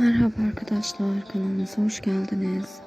Merhaba arkadaşlar kanalımıza hoş geldiniz.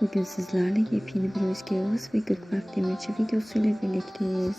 Bugün sizlerle yepyeni bir Özge Yıldız ve Gökberk Demirci videosu ile birlikteyiz.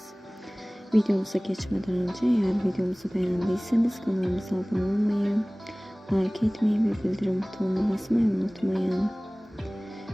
Videomuza geçmeden önce eğer videomuzu beğendiyseniz kanalımıza abone olmayı, like etmeyi ve bildirim butonuna basmayı unutmayın.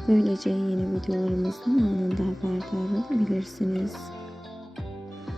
Böylece yeni videolarımızdan anında haberdar olabilirsiniz.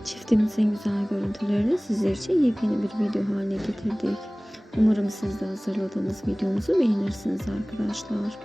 Çiftimizin güzel görüntülerini sizler için yepyeni bir video haline getirdik. Umarım siz de hazırladığımız videomuzu beğenirsiniz arkadaşlar.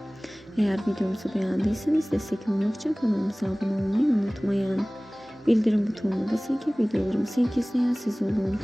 Eğer videomuzu beğendiyseniz destek olmak için kanalımıza abone olmayı unutmayın. Bildirim butonuna basın ki videolarımızı ilk izleyen siz olun.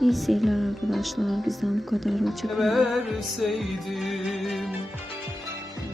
İyi seyirler arkadaşlar. Bizden bu kadar. Hoşçakalın. verseydim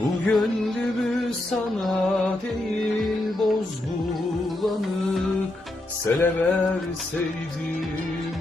Bu gönlümü sana değil boz bulanık Sele verseydim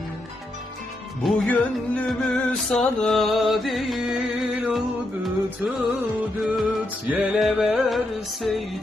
Bu gönlümü sana değil ılgıt ılgıt Yele verseydim.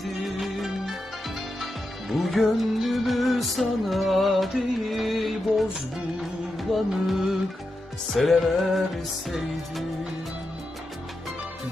Bu gönlümü sana değil boz bulanık Sele verseydim.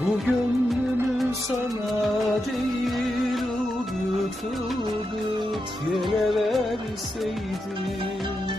Bu gönlümü sana değil ılgıt ılgıt Yele verseydim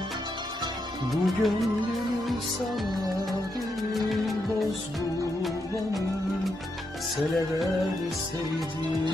Bu gönlümü sana değil boz bulanık Sele verseydim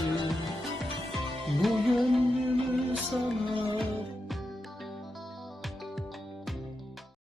bu gönlümü sana